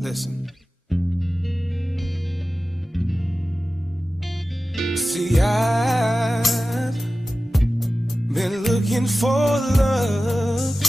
Listen. See, I've been looking for love,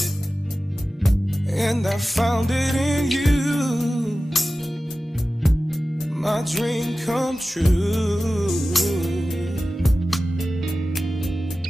and I found it in you. My dream come true,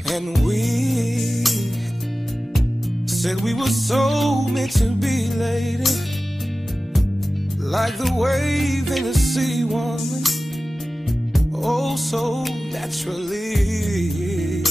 and we said we were so meant to be, lady, like the wave in the sea, woman. Oh, so naturally.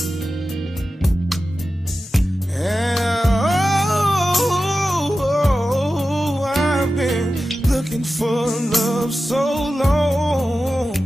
And oh, oh, I've been looking for love so long.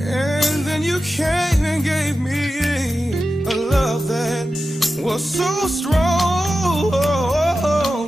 And then you came and gave me a love that was so strong.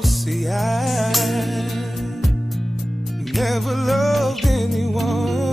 See, I never loved anyone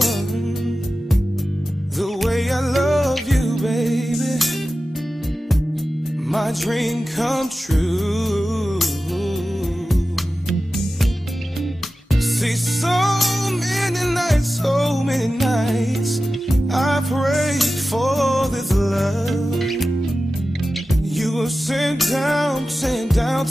the way I love you, baby my dream come true. See, so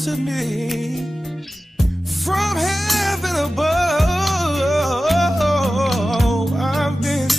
to me from heaven above. I've been,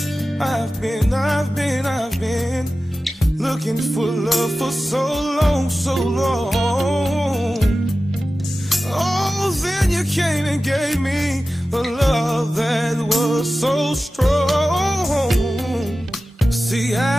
I've been, I've been, I've been looking for love for so long, so long. Oh, then you came and gave me a love that was so strong. See, I,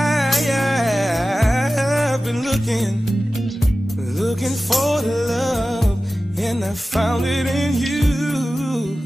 looking for the love, and I found it in you.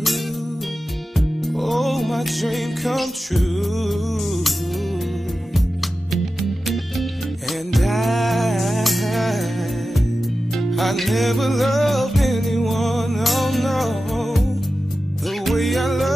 Oh, my dream come true. And I, I never loved anyone, oh no, the way I love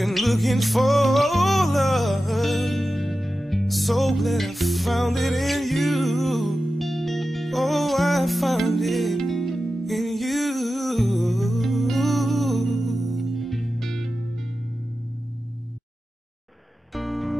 been looking for love, so glad I found it in you. Oh, I found it in you.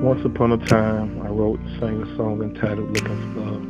Once upon a time, I wrote and sang a song entitled Looking for Love.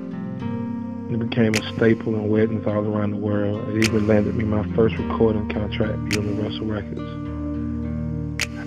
It became a staple in weddings all around the world. It even landed me my first recording contract at Universal Records.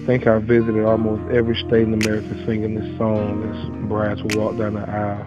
Think I visited almost every state in America singing this song as brides would walk down the aisle.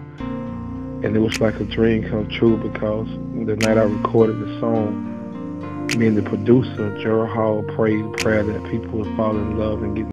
And it was like a dream come true because the night I recorded the song, me and the producer, Gerald Hall, prayed a prayer that people would fall in love and get